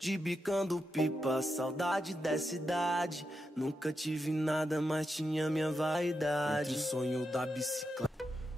De bicando pipa, saudade dessa idade. Nunca tive nada, mas tinha minha vaidade. O sonho da bicicleta.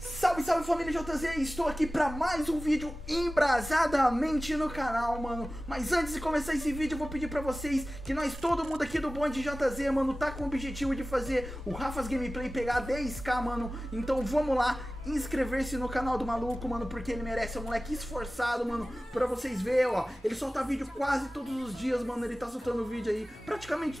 Salve, salve família JZ, estou aqui para mais um vídeo embrasadamente no canal, mano. Mas antes de começar esse vídeo eu vou pedir para vocês que nós, todo mundo aqui do Bonde JZ, mano, tá com o objetivo de fazer o Rafa's Gameplay pegar 10k, mano. Então vamos lá, inscrever-se no canal do maluco, mano, porque ele merece, é um moleque esforçado, mano Pra vocês verem, ó, ele solta vídeo quase todos os dias, mano, ele tá soltando vídeo aí praticamente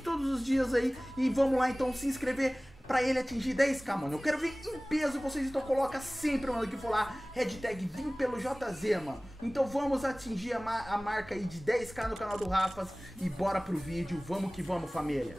todos os dias aí. E vamos lá então se inscrever pra ele atingir 10k, mano. Eu quero ver em peso vocês, então coloca sempre, mano, que for lá, hashtag Vim pelo JZ, mano. Então vamos atingir a, ma a marca aí de 10k no canal do Rafas e bora pro vídeo. Vamos que vamos, família.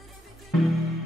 Ai,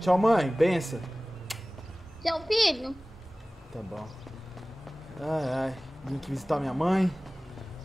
Tchau, mãe. Benção. Tchau, filho. Tá bom. Ai, ai. Vim aqui visitar minha mãe.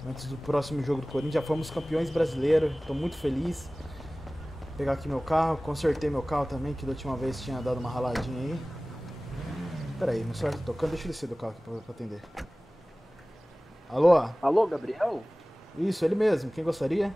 Antes do próximo jogo do Corinthians. Já fomos campeões brasileiros. Tô muito feliz. Vou pegar aqui meu carro. Consertei meu carro também, que da última vez tinha dado uma raladinha aí. Pera aí, meu celular tá tocando. Deixa eu descer do carro aqui pra, pra atender. Alô? Alô, Gabriel? Isso, ele mesmo. Quem gostaria?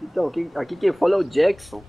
Então, quem, aqui quem fala é o Jackson.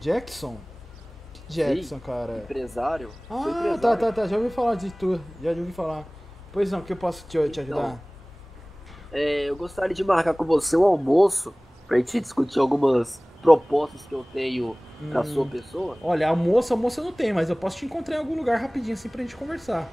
Jackson? Jackson, cara. Empresário. Ah, empresário. tá, tá, tá. Já ouvi falar de tu. Já ouvi falar. Pois não, que eu posso te, te ajudar? Então. É, eu gostaria de marcar com você um almoço pra gente discutir algumas propostas que eu tenho pra Hum. sua pessoa. Olha, almoço, almoço eu não tenho, mas eu posso te encontrar em algum lugar rapidinho assim pra gente conversar.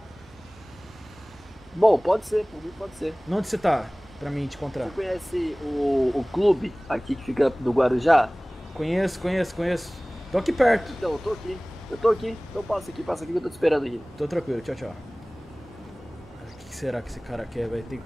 Bom, pode ser, por mim pode ser. Onde você tá? Pra mim te encontrar. Você conhece o, o clube aqui que fica no Guarujá? Conheço, conheço, conheço. Tô aqui perto. Então, eu tô aqui. Eu tô aqui. Então passa aqui, passa aqui que eu tô te esperando aqui. Tô tranquilo, tchau, tchau. O que será que esse cara quer? Vai ter que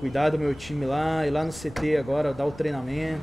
cuidar do meu time lá, ir lá no CT agora, dar o treinamento.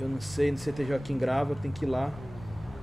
Eu não sei, no CT Joaquim Grava, tem que ir lá.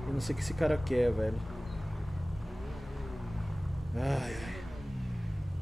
Eu não sei o que esse cara quer, velho. Ai, ai.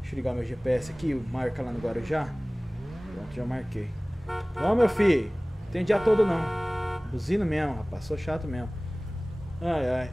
Deixa eu ligar meu GPS aqui, marca lá no Guarujá. Pronto, já marquei. Vamos, meu filho. Tem dia todo não. Buzino mesmo, rapaz. Sou chato mesmo. Ai, ai.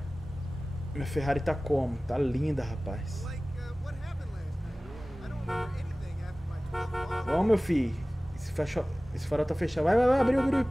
Minha Ferrari tá como? Tá linda, rapaz. Like, what happened last night? I don't remember anything after my 12th Vamos, meu filho. Esse, fecha... Esse farol tá fechado. Vai, vai, vai, abriu, abriu.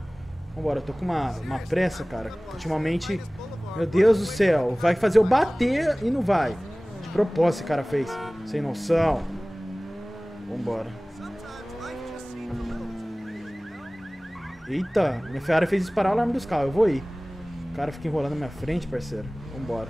Vambora, tô com uma, uma pressa, cara. Ultimamente, meu Deus do céu. Vai fazer eu bater e não vai. De propósito esse cara fez. Sem noção. Vambora. Eita, minha Ferrari fez disparar o alarme dos carros. Eu vou ir. O cara fica enrolando na minha frente, parceiro. Vambora.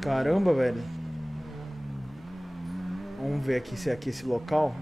Caramba, velho. Vamos ver aqui se é aqui esse local.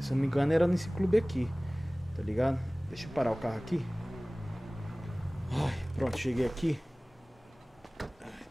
Se eu não me engano, era nesse clube aqui. Tá ligado? Deixa eu parar o carro aqui. Ai, pronto, cheguei aqui.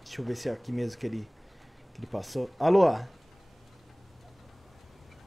Deixa eu ver se é aqui mesmo que ele, ele passou. Alô?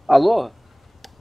Alô?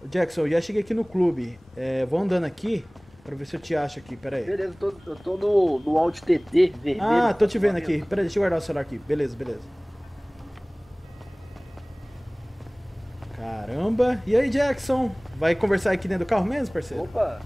Jackson, eu já cheguei aqui no clube. É, vou andando aqui pra ver se eu te acho aqui. Pera aí. Beleza, eu tô, eu tô no, no Alt TT vermelho. Ah, tô te vendo aqui. Pera aí, deixa eu guardar o celular aqui. Beleza, beleza. Caramba. E aí, Jackson? Vai conversar aqui dentro do carro mesmo, parceiro? Opa!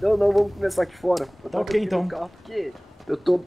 Não, não, vamos começar aqui fora. Eu Tá ok, então. carro porque eu tô,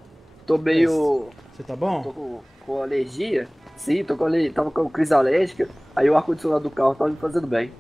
tô meio. Você tá tô bom? com, com alergia. Sim, tô com ale... tava com crise alérgica. Aí o ar-condicionado do carro tava me fazendo bem.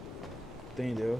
Entendeu.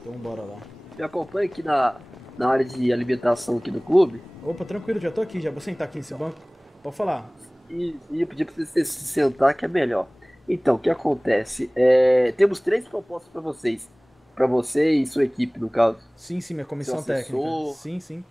Então bora lá. Me acompanha aqui na, na área de alimentação aqui do clube. Opa, tranquilo, já tô aqui. Já vou sentar aqui nesse banco. Pode falar. E, e eu pedi pra você se sentar que é melhor. Então, o que acontece? É, temos três propostas pra vocês. Pra você e sua equipe, no caso. Sim, sim, minha comissão técnica. Sim, sim.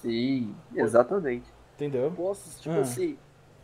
Sim, exatamente. Entendeu? Propostas, tipo Ah. assim.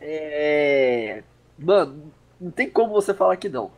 É. Mano, não tem como você falar que não.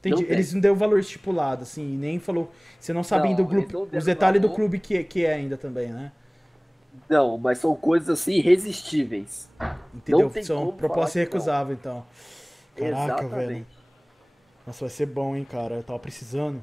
Entendi. Não. Eles não deu valor estipulado, assim, e nem falou. Você não sabe Não, clube, os detalhes do valor. clube que, que é ainda também, né? Não, mas são coisas assim irresistíveis. Entendeu? São propostas recusáveis, então. Caraca, velho. Exatamente. Nossa, vai ser bom, hein, cara. Eu tava precisando.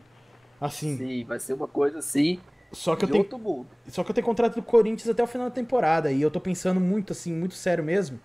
Assim, Sim, vai ser uma coisa assim. Só que eu tenho. Só que eu tenho contrato do Corinthians até o final da temporada e eu tô pensando muito assim, muito sério mesmo.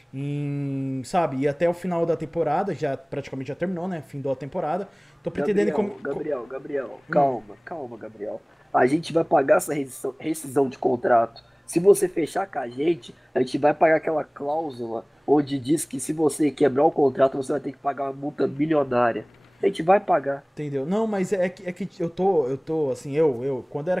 Em, sabe, e até o final da temporada, já praticamente já terminou, né? Fim da temporada. Tô pretendendo Gabriel, como Gabriel, Gabriel, Hum. calma, calma, Gabriel. A gente vai pagar essa rescisão, rescisão de contrato. Se você fechar com a gente, a gente vai pagar aquela cláusula onde diz que se você quebrar o contrato, você vai ter que pagar uma multa milionária. A gente vai pagar. Entendeu? Não, mas é que, é que eu tô, eu tô, assim, eu, eu, quando era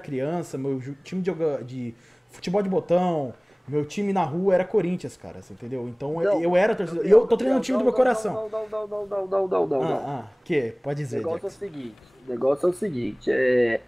criança, meu time de, de futebol de botão, meu time na rua era Corinthians, cara, você entendeu? Então não, eu era torcedor. Eu tô treinando o time não, do meu coração. Não, não, não, não, não, não, não. Ah, ah que? Pode dizer. O negócio é o seguinte: o negócio é o seguinte. É...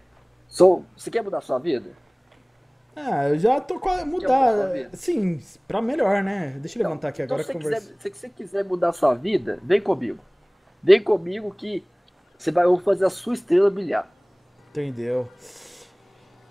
Sou... Você quer mudar a sua vida? Ah, eu já tô quase. Mudar. mudar Sim, pra melhor, né? Deixa eu então, levantar aqui então agora. Se você, quiser, se você quiser mudar a sua vida, vem comigo. Vem comigo que você vai fazer a sua estrela brilhar. Entendeu?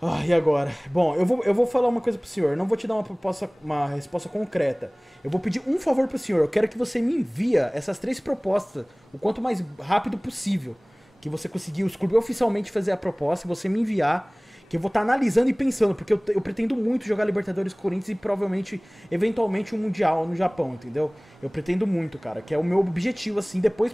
Ah, e agora? Bom, eu vou, eu vou falar uma coisa pro senhor. Não vou te dar uma proposta, uma resposta concreta. Eu vou pedir um favor pro senhor. Eu quero que você me envia essas três propostas o quanto mais rápido possível. Que você conseguir os clubes oficialmente fazer a proposta e você me enviar. Que eu vou estar analisando e pensando, porque eu, eu pretendo muito jogar Libertadores Corinthians e provavelmente, eventualmente, um Mundial no Japão, entendeu? Eu pretendo muito, cara, que é o meu objetivo, assim, depois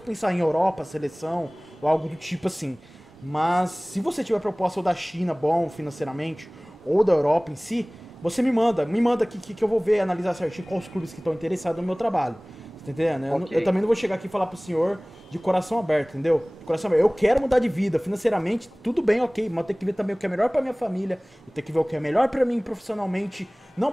pensar em Europa, seleção, ou algo do tipo assim. Mas se você tiver proposta ou da China bom financeiramente, ou da Europa em si, você me manda, me manda aqui que, que eu vou ver, analisar certinho quais os clubes que estão interessados no meu trabalho. Você tá entendendo? Eu, não- Ok. eu também não vou chegar aqui e falar pro senhor de coração aberto, entendeu? De coração aberto. Eu quero mudar de vida, financeiramente, tudo bem, ok, mas eu tenho que ver também o que é melhor pra minha família, eu tenho que ver o que é melhor pra mim profissionalmente, não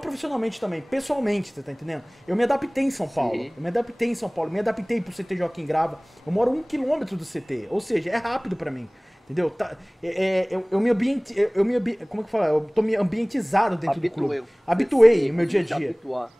profissionalmente também, pessoalmente, você tá entendendo? Eu me adaptei em São Paulo, Sim. eu me adaptei em São Paulo, me adaptei pro CT Joaquim Grava, eu moro um quilômetro do CT, ou seja, é rápido pra mim. Entendeu? Tá, é, é, eu, eu me ambiente. Eu, eu me Como é que fala? Eu tô me ambientizado dentro do clube. Habituei no meu dia a dia.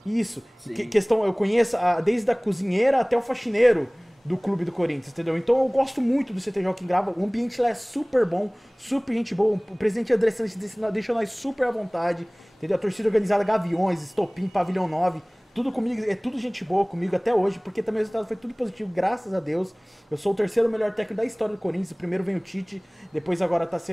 Isso. Que- questão, eu conheço a- desde a cozinheira até o faxineiro do clube do Corinthians, entendeu? Então eu gosto muito do CT Joaquim Grava. O ambiente lá é super bom, super gente boa. O presidente André deixa- deixa nós super à vontade, entendeu? A torcida organizada Gaviões, Estopim, Pavilhão 9. Tudo comigo, é tudo gente boa comigo até hoje, porque também o resultado foi tudo positivo, graças a Deus. Eu sou o terceiro melhor técnico da história do Corinthians. O primeiro vem o Tite, depois agora tá se-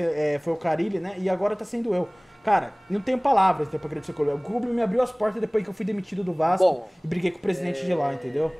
é, foi o Carilli, né? E agora tá sendo eu. Cara, não tenho palavras né, pra agradecer o clube. O clube me abriu as portas depois que eu fui demitido do Vasco Bom, e briguei com o presidente de lá, entendeu?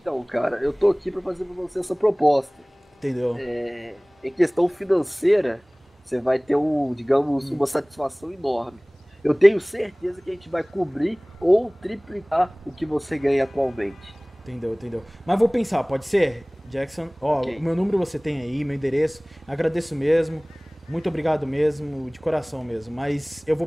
Então, cara, eu tô aqui pra fazer pra você essa proposta. Entendeu? É, em questão financeira, você vai ter um, Hum. digamos, uma satisfação enorme. Eu tenho certeza que a gente vai cobrir ou triplicar o que você ganha atualmente. Entendeu, entendeu. Mas vou pensar, pode ser? Jackson, ó, Ok. o meu número você tem aí, meu endereço. Agradeço mesmo. Muito obrigado mesmo, de coração mesmo. Mas eu vou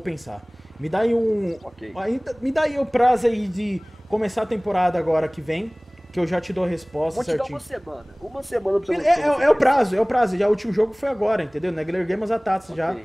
pensar. Me dá aí um. Ok. ainda- Me dá aí o prazo aí de começar a temporada agora que vem. Que eu já te dou a resposta Vou certinho. uma semana. Uma semana pra É, você. é- você é o prazo, é o prazo. Já o último jogo foi agora, entendeu? Na Guilherme Games a taça já.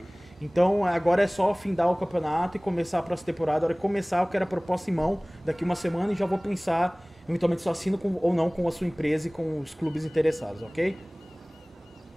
Então agora é só findar o campeonato e começar a próxima temporada. A hora que começar, eu quero a proposta em mão daqui uma semana e já vou pensar eventualmente se eu assino com- ou não com a sua empresa e com os clubes interessados, ok?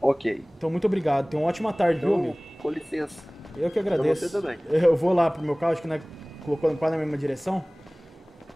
Ok. Então muito obrigado. Tenha uma ótima tarde, viu, Então, amigo? com licença. Eu que agradeço. você também. Eu vou lá pro meu carro, acho que né, colocou quase na mesma direção.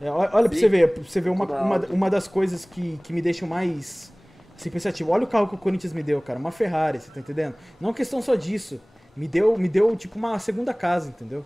É, olha olha pra Sim. você ver, pra você ver uma, uma, uma das coisas que, que me deixam mais assim, pensativo. Olha o carro que o Corinthians me deu, cara. Uma Ferrari, você tá entendendo? Não questão só disso. Me deu, me deu tipo uma segunda casa, entendeu?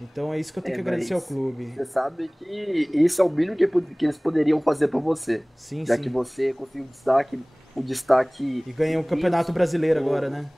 Então é isso que eu tenho É, que agradecer ao clube. Você sabe que isso é o mínimo que, que eles poderiam fazer pra você. Sim, já sim. que você conseguiu um destaque, um destaque. E ganhei o Campeonato Brasileiro o- agora, né?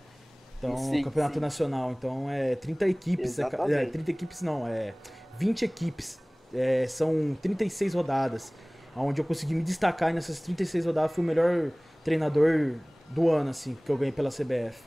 Então, Sim, Campeonato sim. Nacional. Então, é 30 equipes. É, Exatamente. é, 30 equipes não, é 20 equipes. É, são 36 rodadas. Onde eu consegui me destacar e nessas 36 rodadas. Fui o melhor treinador do ano, assim, que eu ganhei pela CBF.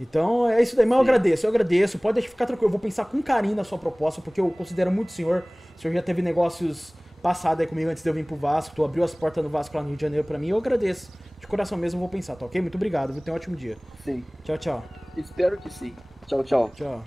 Então, é isso daí. Mas eu Sim. agradeço, eu agradeço. Pode deixar ficar tranquilo. Eu vou pensar com carinho na sua proposta, porque eu considero muito o senhor. O senhor já teve negócios passados aí comigo antes de eu vir pro Vasco. Tu abriu as portas no Vasco lá no Rio de Janeiro pra mim. Eu agradeço. De coração mesmo, eu vou pensar, tá ok? Muito obrigado, viu? Tenha um ótimo dia. Sim. Tchau, tchau. Espero que sim. Tchau, tchau. Tchau.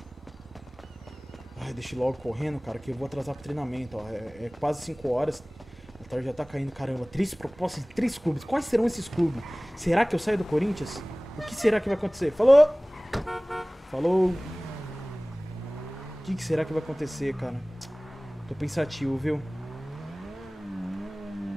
Ai, deixa logo correndo, cara, que eu vou atrasar pro treinamento, ó. É, é quase 5 horas. A tarde já tá caindo, caramba. Três propostas de três clubes. Quais serão esses clubes? Será que eu saio do Corinthians? O que será que vai acontecer? Falou! Falou! O que, será que vai acontecer, cara? Tô pensativo, viu?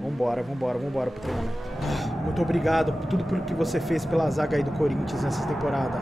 Vambora, vambora, vambora pro treinamento. Muito obrigado por tudo que você fez pela zaga aí do Corinthians nessa temporada.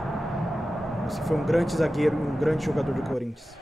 Você foi um grande zagueiro e um grande jogador do Corinthians.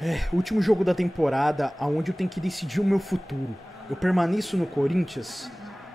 É, último jogo da temporada, aonde eu tenho que decidir o meu futuro. Eu permaneço no Corinthians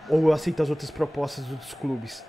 ou eu aceito as outras propostas dos clubes?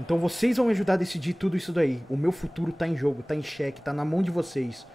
Então vocês vão me ajudar a decidir tudo isso daí. O meu futuro tá em jogo, tá em xeque, tá na mão de vocês.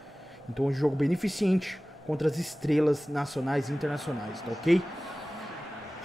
Então é um jogo beneficente contra as estrelas nacionais e internacionais, tá ok?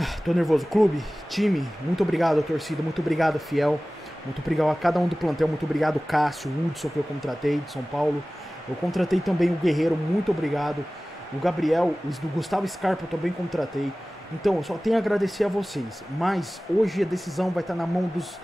Ah, Tô nervoso. Clube, time, muito obrigado, torcida, muito obrigado, fiel. Muito obrigado a cada um do plantel, muito obrigado, Cássio, Hudson, que eu contratei de São Paulo. Eu contratei também o Guerreiro, muito obrigado. O Gabriel, o Gustavo Scarpa eu também contratei. Então, eu só tenho a agradecer a vocês. Mas hoje a decisão vai estar na mão dos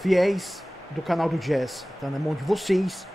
fiéis do canal do Jazz. Tá na mão de vocês.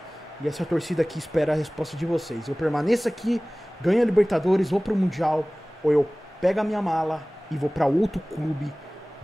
E essa torcida aqui espera a resposta de vocês. Eu permaneço aqui, ganho a Libertadores, vou pro Mundial, ou eu pego a minha mala e vou para outro clube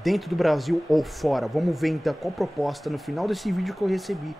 dentro do Brasil ou fora. Vamos ver então qual proposta no final desse vídeo que eu recebi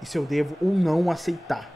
e se eu devo ou não aceitar.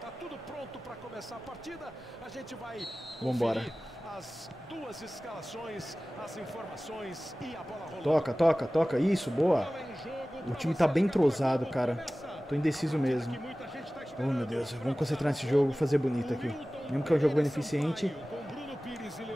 Tá tudo pronto para começar a partida. A gente vai Vambora. conferir as duas escalações, as informações e a bola rolando. Toca, toca, toca. Isso, boa. Jogo O time tá bem entrosado, cara. Tô indeciso mesmo. Tá Oh, meu Deus. Vamos concentrar nesse jogo, fazer bonito aqui. Mesmo que é um jogo beneficente.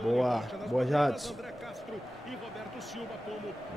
Boa, boa, Jadson.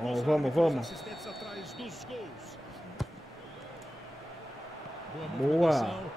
Vamos, os vamos, vamos. Boa.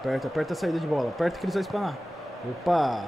Aperta, aperta a saída de bola. Aperta que eles vão espanar. Opa!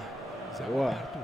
Zé. Roberto.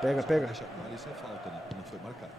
Pega, pega. Claro, isso é falta, né? Não foi marcado.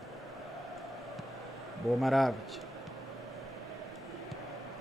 Boa, Maravit.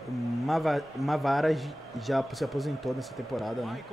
O Mava- Mavara já se aposentou nessa temporada, né?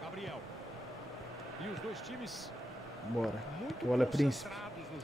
Gabriel. E os dois times Bora. muito Bola, Príncipe.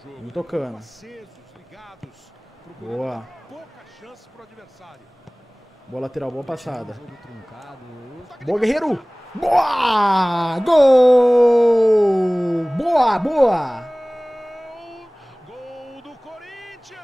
Vamos tocando. Acesos, ligados, procurando Boa. pouca chance pro adversário. Boa lateral, boa passada. Boa, Guerreiro! Boa! Gol! Boa, boa! Gol do Corinthians!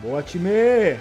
Boa, time!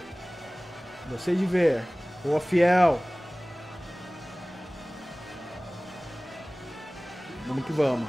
Gostei de ver. Boa, fiel. Vamos que vamos.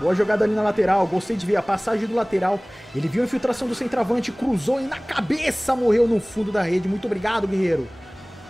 Boa jogada ali na lateral. Gostei de ver a passagem do lateral. Ele viu a infiltração do centroavante, cruzou e na cabeça morreu no fundo da rede. Muito obrigado, guerreiro.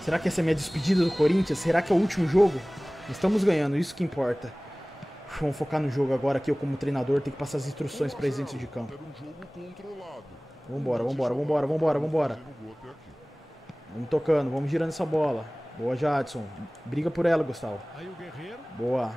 Será que essa é minha despedida do Corinthians? Será que é o último jogo? Estamos ganhando, isso que importa. Vamos focar no jogo agora aqui. Eu, como treinador, tenho que passar as instruções para eles dentro de campo. Vambora, vambora, vambora, vambora, vambora. Vamos tocando, vamos girando essa bola. Boa, Jadson. Briga por ela, Gustavo. Aí o Guerreiro, Boa.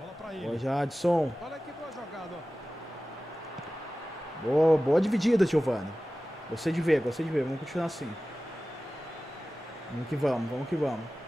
bola pra Boa. Jadson. Olha que boa jogada, ó. Boa, boa dividida, Giovanni. Gostei de ver, gostei de ver. Vamos continuar assim. Vamos que vamos, vamos que vamos.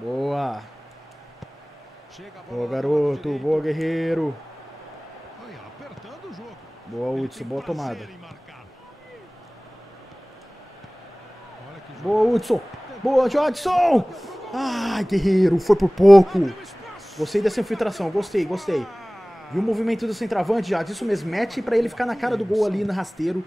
Boa. Boa, garoto. Boa, guerreiro. Boa, Hudson. Boa tomada. Boa, Hudson. Boa, Jadson. Ai, guerreiro. Foi por pouco. Gostei dessa infiltração. Gostei, gostei. E o movimento do centroavante, já isso mesmo, mete pra ele ficar na cara do gol ali no rasteiro.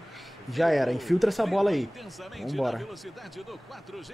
Já era, infiltra essa bola aí. Vambora.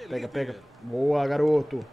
Pega, pega. Boa, garoto.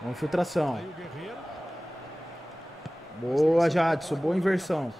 Uma infiltração. Boa, Jadson. Boa inversão.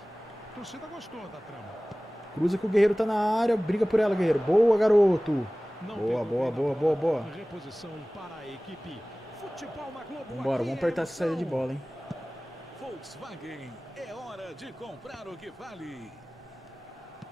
Cruza que o Guerreiro tá na área. Briga por ela, Guerreiro. Boa, garoto. Boa, boa, boa, boa, boa. Reposição para a equipe. Futebol na Globo. Vambora, vamos é apertar essa saída de bola, hein. Volkswagen, é hora de comprar o que vale.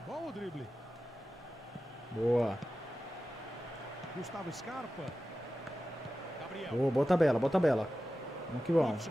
Bom o drible. Boa. Gustavo Scarpa. Gabriel. Boa, boa tabela, boa tabela. Vamos que vamos.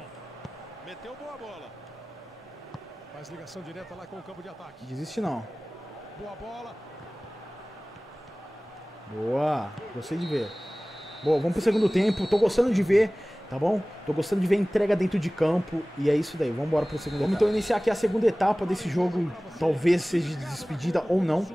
Meteu boa bola. Faz ligação direta lá com o campo de ataque. Desiste não. Boa bola. Boa, gostei de ver. Boa, vamos pro segundo tempo. Tô gostando de ver, tá bom? Tô gostando de ver a entrega dentro de campo. E é isso daí, vamos embora pro segundo Vamos então iniciar aqui a segunda etapa desse jogo. Talvez seja de despedida ou não.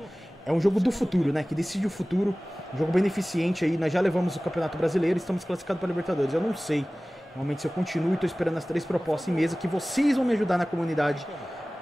É um jogo do futuro, né? Que decide o futuro. Um jogo beneficente aí. Nós já levamos o Campeonato Brasileiro, estamos classificados para Libertadores. Eu não sei. Realmente, se eu continuo e tô esperando as três propostas em mesa, que vocês vão me ajudar na comunidade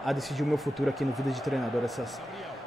a decidir o meu futuro aqui no Vida de Treinador. Essas,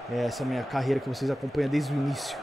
é, essa minha carreira que vocês acompanham desde o início.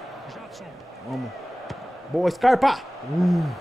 Vamos. Boa, Scarpa! Uh,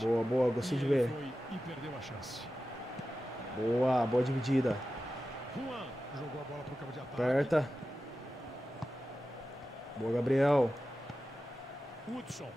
boa, boa, gostei de ver. Boa, boa dividida. Aperta. Boa, Gabriel. Hudson.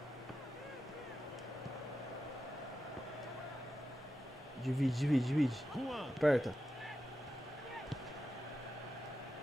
Divide, divide, divide. Aperta.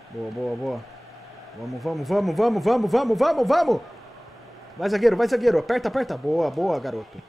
Boa, boa, boa. Vamos, vamos, vamos, vamos, vamos, vamos, vamos, vamos. Vai, zagueiro, vai, zagueiro. Aperta, aperta. Boa, boa, garoto.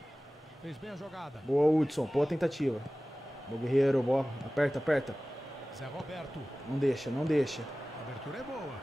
Fez bem a jogada. Boa, Hudson. Boa tentativa. Boa, guerreiro. Boa. Aperta, aperta. Zé Roberto. Não deixa, não deixa. A abertura é boa.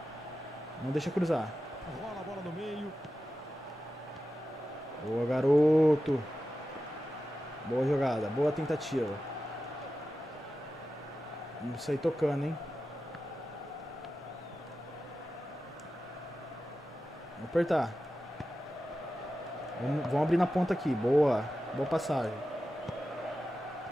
Não deixa cruzar. Rola a bola no meio. Boa, garoto. Boa jogada. Boa tentativa. Vamos sair tocando, hein? Vamos apertar. Vamos, vamos abrir na ponta aqui. Boa. Boa passagem.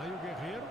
Aí o Guerreiro.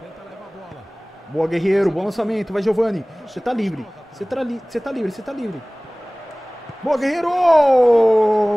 Tenta levar a bola. Boa, guerreiro. Bom lançamento. Vai, Giovanni. Você tá livre. Você tá, li você tá livre. Você tá livre. Boa, guerreiro!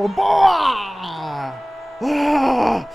Boa! Ah!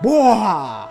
Boa!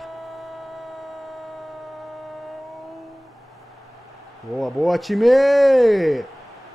Boa, boa, time!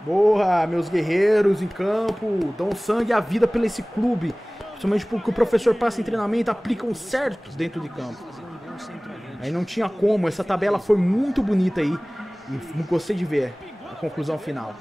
Boa, meus guerreiros em campo. Dão sangue e a vida pelo esse clube. Principalmente porque o professor passa em treinamento, aplicam certos dentro de campo. Aí não tinha como, essa tabela foi muito bonita aí. E gostei de ver a conclusão final.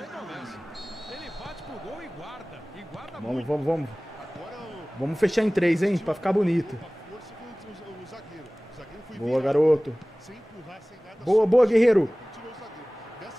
Vamos, vamos, vamos. Vamos fechar em três, hein? Pra ficar bonito. Boa, garoto. Boa, boa, guerreiro.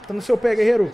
Tá no seu pé, guerreiro.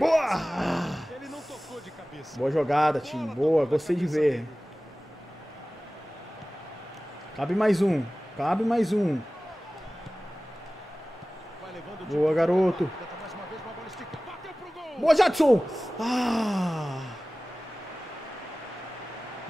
Boa! Boa jogada, time. Boa, gostei de ver. Cabe mais um. Cabe mais um. Boa, garoto. Gol. Boa, Jadson! Ah!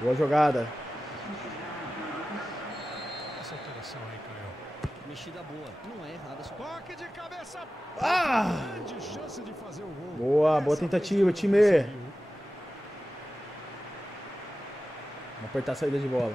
Boa jogada. Essa alteração aí, Caio. Mexida boa, não é errada. Toque de cabeça. Ah! Grande chance de fazer o gol. Boa, boa tentativa, time. Vamos apertar a saída de bola.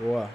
Boa.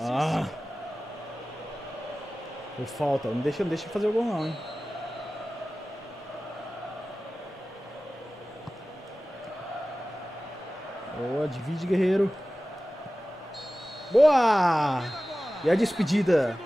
Ah! Foi falta. Não deixa, não deixa fazer o gol não, hein? Boa, divide, guerreiro. Boa! E a despedida.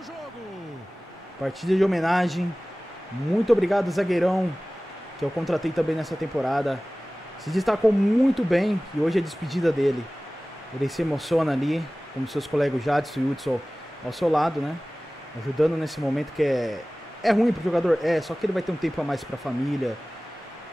Partida de homenagem. Muito obrigado, zagueirão, que eu contratei também nessa temporada. Se destacou muito bem e hoje é a despedida dele. Ele se emociona ali, como seus colegas Jadson e Hudson ao seu lado, né? Ajudando nesse momento que é, é ruim pro jogador, é, só que ele vai ter um tempo a mais pra família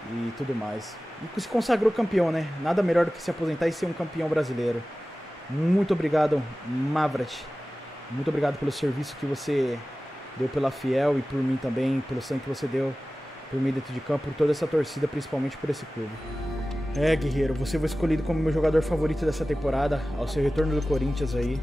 e tudo mais. Se consagrou campeão, né? Nada melhor do que se aposentar e ser um campeão brasileiro. Muito obrigado, Mavrat. Muito obrigado pelo serviço que você deu pela Fiel e por mim também, pelo sangue que você deu por mim dentro de campo, por toda essa torcida, principalmente por esse clube. É, guerreiro, você foi escolhido como meu jogador favorito dessa temporada, ao seu retorno do Corinthians aí.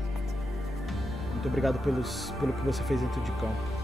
Muito obrigado pelos, pelo que você fez dentro de campo.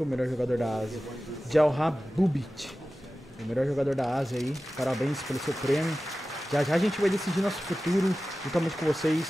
Foi o melhor jogador da Ásia? Jalha Bubit. O melhor jogador da Ásia aí. Parabéns pelo seu prêmio. Já já a gente vai decidir nosso futuro juntamente com vocês.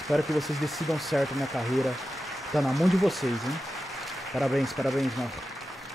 Espero que vocês decidam certo minha carreira. Tá na mão de vocês, hein? Parabéns, parabéns, mano.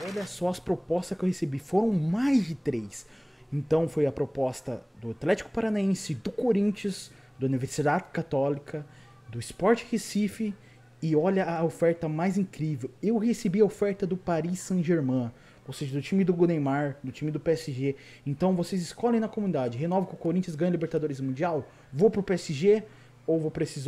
Olha só as propostas que eu recebi. Foram mais de três. Então foi a proposta do Atlético Paranaense, do Corinthians, da Universidade Católica, do Sport Recife. E olha a oferta mais incrível. Eu recebi a oferta do Paris Saint-Germain. Ou seja, do time do Neymar, do time do PSG. Então vocês escolhem na comunidade. Renovo com o Corinthians, ganha Libertadores Mundial. Vou pro PSG ou vou para esses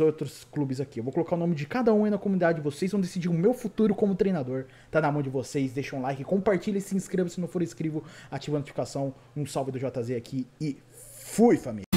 outros clubes aqui. Eu vou colocar o nome de cada um aí na comunidade. Vocês vão decidir o meu futuro como treinador. Tá na mão de vocês. Deixa um like, compartilha e se inscreva se não for inscrito. Ativa a notificação. Um salve do JZ aqui e fui, família.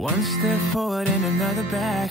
One step forward and another back.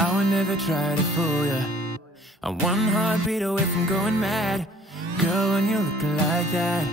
I would never try to fool ya. I'm one heartbeat away from going mad. Girl, when you look like that.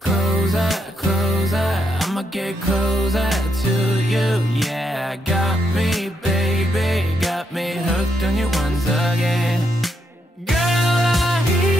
Closer, closer, I'ma get closer to you. Yeah, got me, baby, got me hooked on you once again.